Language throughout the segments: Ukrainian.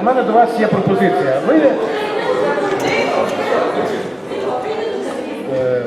В мене до вас є пропозиція. Ви,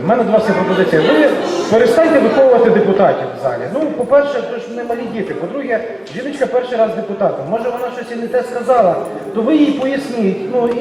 в мене до вас є пропозиція. Ви перестаньте виховувати депутатів в залі. Ну, по-перше, то ж не малі діти. По-друге, жіночка перший раз депутатом. Може вона щось і не те сказала, то ви їй поясніть. Ну, і,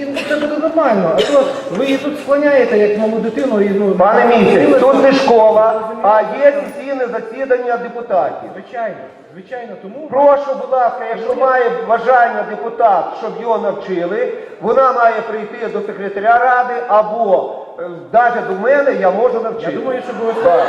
і, і це буде нормально. А то ви її тут склоняєте як малу дитину і ну. Пане місяць, тут не школа, а є офіційне засідання депутатів. Звичайно, звичайно, тому. Прошу, будь ласка, якщо має бажання депутат, щоб його навчили, вона має прийти до секретаря ради або навіть до мене я можу Я навчити. думаю, що обов'язково.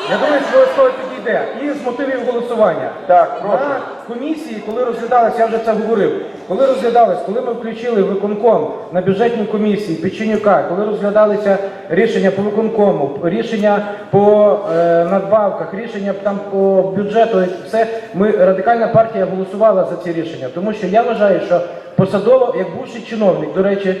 Я думаю, що обов'язково підійде. І з мотивів голосування. Так, прошу. Комісії, коли розглядалися, я вже це говорив, коли розглядались, коли ми включили виконком на бюджетній комісії Печенюка, коли розглядалися рішення по виконкому, рішення по е, надбавках, рішення там по бюджету, все, ми радикальна партія голосувала за ці рішення, тому що я вважаю, що посадово, як бувший чиновник, до речі,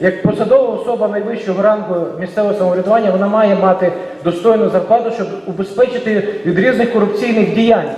як посадова особа найвищого рангу місцевого самоврядування, вона має мати достойну зарплату, щоб убезпечити від різних корупційних діянь.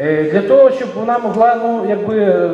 Е, Для того, щоб вона могла ну, якби, е,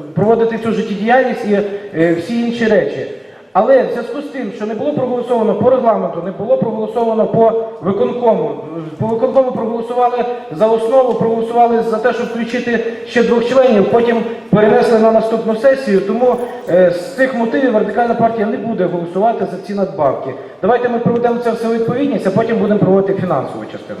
проводити цю життєдіяльність і е, всі інші речі. Але в зв'язку з тим, що не було проголосовано по регламенту, не було проголосовано по виконкому. По виконкому проголосували за основу, проголосували за те, щоб включити ще двох членів, потім перенесли на наступну сесію. Тому е, з цих мотивів радикальна партія не буде голосувати за ці надбавки. Давайте ми проведемо це все відповідність, а потім будемо проводити фінансову частину.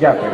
Дякую.